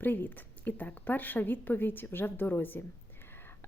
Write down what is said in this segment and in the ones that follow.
Привіт! І так, перша відповідь вже в дорозі.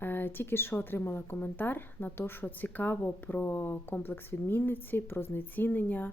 Е, Тільки що отримала коментар на те, що цікаво про комплекс відмінниці, про знецінення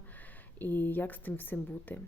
і як з тим всім бути.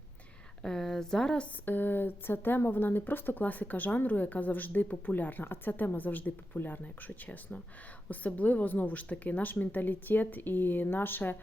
Е, Зараз е, ця тема вона не просто класика жанру, яка завжди популярна, а ця тема завжди популярна, якщо чесно. Особливо, знову ж таки, наш менталітет і наше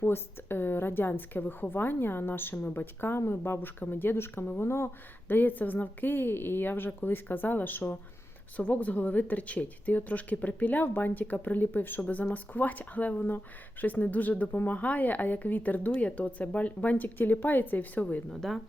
пострадянське виховання нашими батьками, бабушками, дідушками, воно дається в знавки, і я вже колись казала, що совок з голови терчить. Ти його трошки припіляв, бантика приліпив, щоб замаскувати, але воно щось не дуже допомагає. А як вітер дує, то це бантик тіліпається і все видно. Да?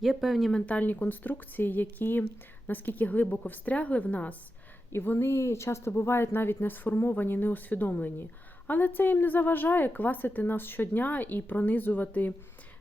Є певні ментальні конструкції, які наскільки глибоко встрягли в нас, і вони часто бувають навіть не сформовані, не усвідомлені. Але це їм не заважає квасити нас щодня і пронизувати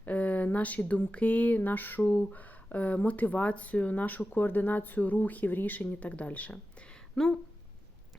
е, наші думки, нашу е, мотивацію, нашу координацію рухів, рішень і так далі. Ну,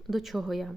до чого я?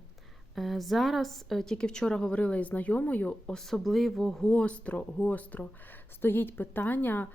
Е, Зараз, тільки вчора говорила із знайомою, особливо гостро, гостро стоїть питання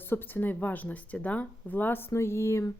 собственної важності, да? власної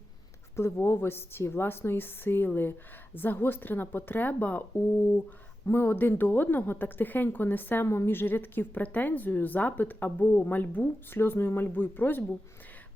впливовості, власної сили, загострена потреба у ми один до одного так тихенько несемо між рядків претензію, запит або мольбу, сльозною мольбу і просьбу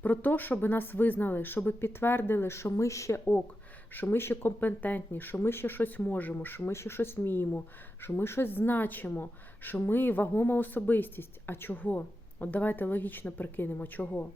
про те, щоб нас визнали, щоб підтвердили, що ми ще ок, що ми ще компетентні, що ми ще щось можемо, що ми ще щось вміємо, що ми щось значимо, що ми вагома особистість. А чого? От давайте логічно прикинемо, чого.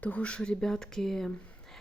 Того, що, ребятки,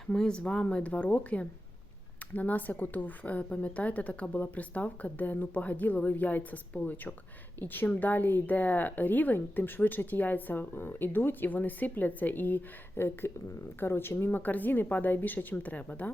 ми з вами два роки. На нас, як ото е, пам'ятаєте, така була приставка, де ну погоді ловив яйця з поличок. І чим далі йде рівень, тим швидше ті яйця е, йдуть, і вони сипляться, і е, коротше, мимо корзини падає більше, ніж треба. Да?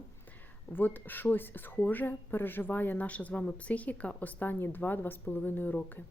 От щось схоже переживає наша з вами психіка останні 2-2,5 роки.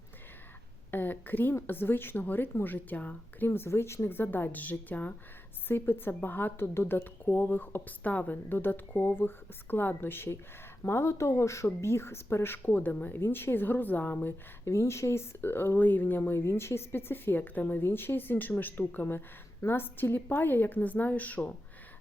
Е, Крім звичного ритму життя, крім звичних задач життя, сипеться багато додаткових обставин, додаткових складнощів. Мало того, що біг з перешкодами, він ще й з грузами, він ще й з е, ливнями, він ще й з спецефектами, він ще й з іншими штуками. Нас тіліпає, як не знаю що.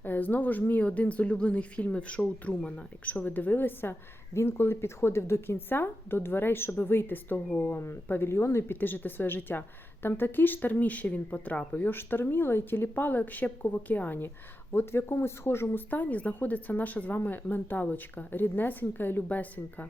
Е, Знову ж мій один з улюблених фільмів шоу Трумана. Якщо ви дивилися, він коли підходив до кінця, до дверей, щоб вийти з того павільйону і піти жити своє життя, там такий шторміще він потрапив. Його шторміло і тіліпало, як щепку в океані. От в якомусь схожому стані знаходиться наша з вами менталочка, ріднесенька і любесенька.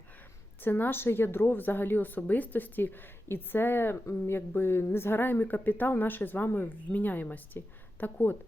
Це наше ядро взагалі особистості, і це якби незгораємий капітал нашої з вами вміняємості. Так от,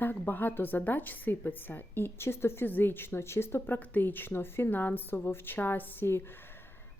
так багато задач сипеться, і чисто фізично, чисто практично, фінансово, в часі,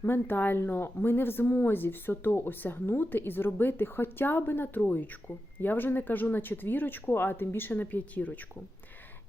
ментально ми не в змозі все то осягнути і зробити хоча б на троєчку. Я вже не кажу на четвірочку, а тим більше на п'ятірочку.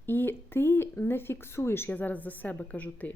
І ти не фіксуєш, я зараз за себе кажу ти.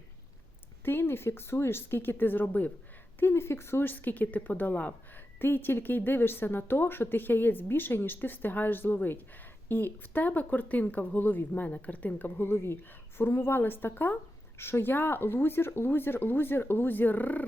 Ти не фіксуєш, скільки ти зробив. Ти не фіксуєш, скільки ти подолав. Ти тільки й дивишся на то, що тих яєць більше, ніж ти встигаєш зловити. І в тебе картинка в голові, в мене картинка в голові формувалась така, що я лузер, лузер, лузер, лузер,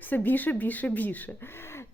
все більше, більше, більше.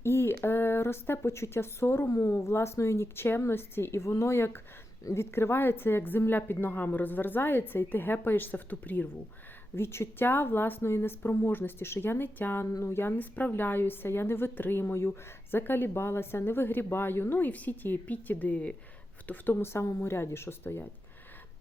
І е, росте почуття сорому, власної нікчемності, і воно як відкривається, як земля під ногами розверзається, і ти гепаєшся в ту прірву. Відчуття власної неспроможності, що я не тягну, я не справляюся, я не витримую, закалібалася, не вигрібаю. Ну і всі ті епітіди в тому самому ряді, що стоять.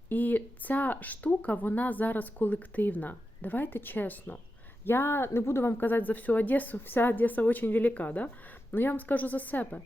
І ця штука, вона зараз колективна. Давайте чесно. Я не буду вам казати за всю Одесу, вся Одеса дуже велика, да? але я вам скажу за себе.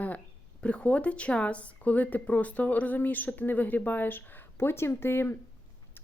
Е, Приходить час, коли ти просто розумієш, що ти не вигрібаєш, потім ти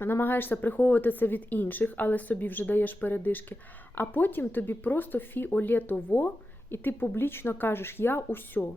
намагаєшся приховувати це від інших, але собі вже даєш передишки. А потім тобі просто фіолетово, і ти публічно кажеш Я усьо,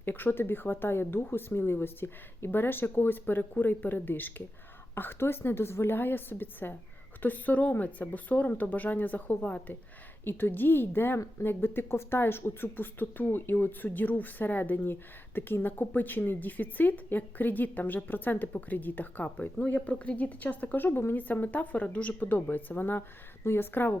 якщо тобі хватає духу, сміливості, і береш якогось перекура й передишки. А хтось не дозволяє собі це, хтось соромиться, бо сором то бажання заховати. І тоді йде, якби ти ковтаєш оцю пустоту і оцю діру всередині, такий накопичений дефіцит, як кредит, там вже проценти по кредитах капають. Ну, я про кредити часто кажу, бо мені ця метафора дуже подобається. Вона ну, яскраво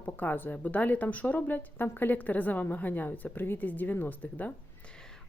показує. Бо далі там що роблять? Там колектори за вами ганяються. Привіт із 90-х, да?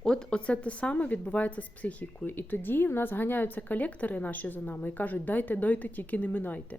От оце те саме відбувається з психікою. І тоді в нас ганяються колектори наші за нами і кажуть, дайте, дайте, тільки не минайте.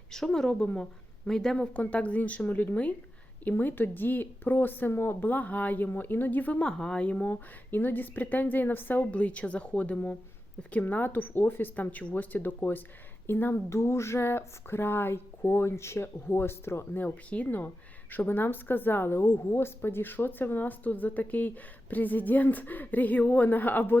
І що ми робимо? Ми йдемо в контакт з іншими людьми, і ми тоді просимо, благаємо, іноді вимагаємо, іноді з претензією на все обличчя заходимо в кімнату, в офіс там чи в гості до когось. І нам дуже вкрай конче гостро необхідно, щоб нам сказали: О Господі, що це в нас тут за такий президент регіону, або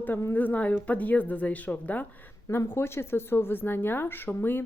там, не знаю, під'їзду зайшов. Да? Нам хочеться цього визнання, що ми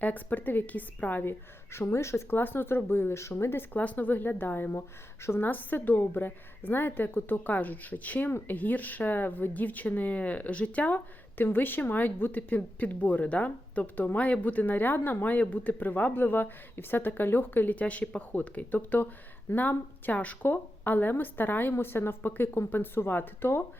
експерти в якійсь справі, що ми щось класно зробили, що ми десь класно виглядаємо, що в нас все добре. Знаєте, як ото кажуть, що чим гірше в дівчини життя, тим вище мають бути під- підбори. Да? Тобто має бути нарядна, має бути приваблива і вся така легка і літяща походка. Тобто нам тяжко, але ми стараємося навпаки компенсувати то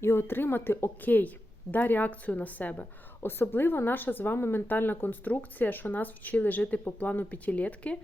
і отримати окей, да, реакцію на себе. Особливо наша з вами ментальна конструкція, що нас вчили жити по плану п'ятилетки,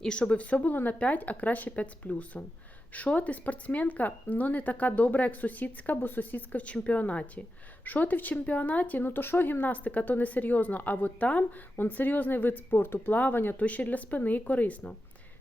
і щоб все було на 5, а краще 5 з плюсом. Що ти спортсменка, ну не така добра, як сусідська, бо сусідська в чемпіонаті. Що ти в чемпіонаті? Ну то що гімнастика, то не серйозно. А от там он серйозний вид спорту, плавання, то ще для спини і корисно.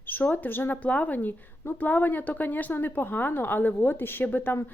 Що, ти вже на плаванні? Ну, плавання то, звісно, непогано, але от іще би там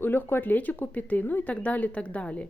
легку атлетику піти, ну і так далі. так далі.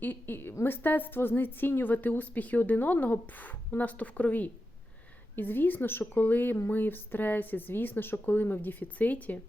І, і мистецтво знецінювати успіхи один одного пф, у нас то в крові. І звісно, що коли ми в стресі, звісно, що коли ми в дефіциті,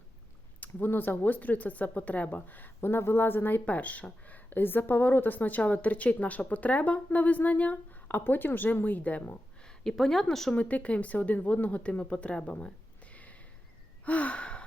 воно загострюється, ця потреба. Вона вилазить найперша. З-за поворота спочатку терчить наша потреба на визнання, а потім вже ми йдемо. І понятно, що ми тикаємося один в одного тими потребами.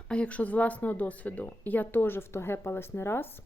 А якщо з власного досвіду, я теж в то гепалась не раз.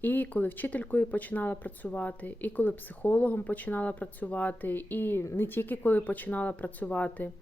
І коли вчителькою починала працювати, і коли психологом починала працювати, і не тільки коли починала працювати,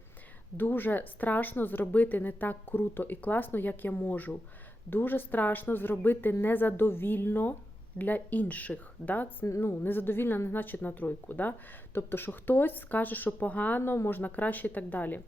дуже страшно зробити не так круто і класно, як я можу. Дуже страшно зробити незадовільно для інших. Да? Ну, незадовільно не значить на тройку. Да? Тобто, що хтось скаже, що погано, можна краще і так далі.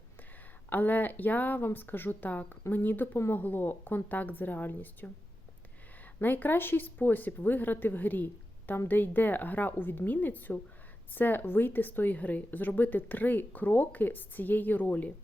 Але я вам скажу так: мені допомогло контакт з реальністю. Найкращий спосіб виграти в грі, там, де йде гра у відмінницю, це вийти з тої гри, зробити три кроки з цієї ролі,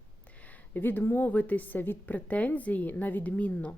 відмовитися від претензії на відмінно.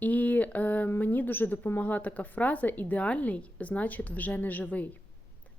І е, мені дуже допомогла така фраза: ідеальний, значить, вже не живий.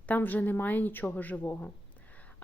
Там вже немає нічого живого.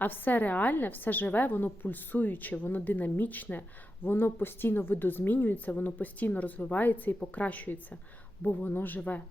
А все реальне, все живе, воно пульсуюче, воно динамічне, воно постійно видозмінюється, воно постійно розвивається і покращується, бо воно живе.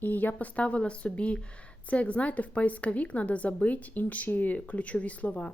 І я поставила собі це, як знаєте, в поисковик треба забити інші ключові слова.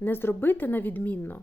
Не зробити на відмінно,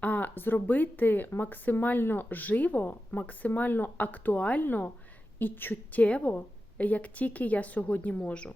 а зробити максимально живо, максимально актуально і чуттєво, як тільки я сьогодні можу.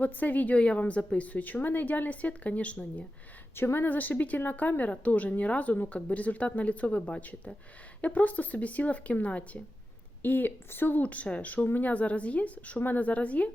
От це відео я вам записую. Чи в мене ідеальний світ? Звісно, ні. Чи в мене зашибітельна камера? Теж ні разу, ну как би результат на лицо ви бачите. Я просто собі сіла в кімнаті. І все лучше, що у мене зараз є, що в мене зараз є,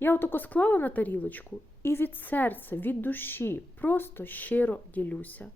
я отако склала на тарілочку і від серця, від душі просто щиро ділюся.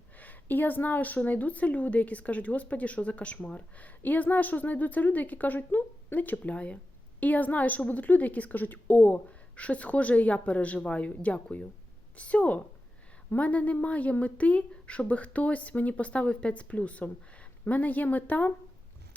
І я знаю, що знайдуться люди, які скажуть, Господі, що за кошмар. І я знаю, що знайдуться люди, які кажуть, ну, не чіпляє. І я знаю, що будуть люди, які скажуть, о, щось схоже, я переживаю, дякую. Все. В мене немає мети, щоб хтось мені поставив 5 з плюсом. У мене є мета,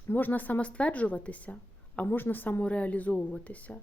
можна самостверджуватися, а можна самореалізовуватися.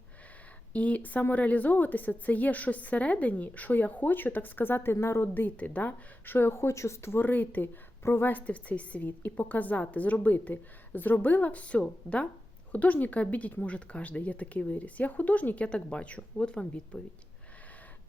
І самореалізовуватися це є щось всередині, що я хочу, так сказати, народити, да? що я хочу створити, провести в цей світ і показати, зробити. Зробила все. Да? Художника обидеть може кожен, є такий виріс. Я художник, я так бачу. От вам відповідь.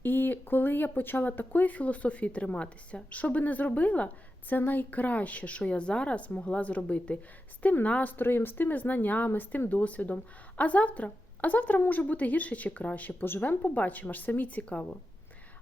І коли я почала такої філософії триматися, що би не зробила, це найкраще, що я зараз могла зробити з тим настроєм, з тими знаннями, з тим досвідом. А завтра, а завтра може бути гірше чи краще. Поживемо, побачимо, аж самі цікаво.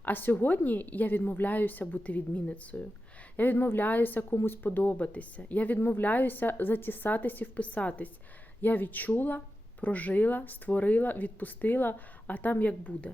А сьогодні я відмовляюся бути відмінницею. Я відмовляюся комусь подобатися. Я відмовляюся затісатись і вписатись. Я відчула, прожила, створила, відпустила, а там як буде.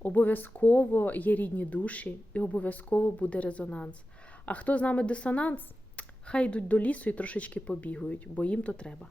Обов'язково є рідні душі і обов'язково буде резонанс. А хто з нами дисонанс, хай йдуть до лісу і трошечки побігають, бо їм то треба.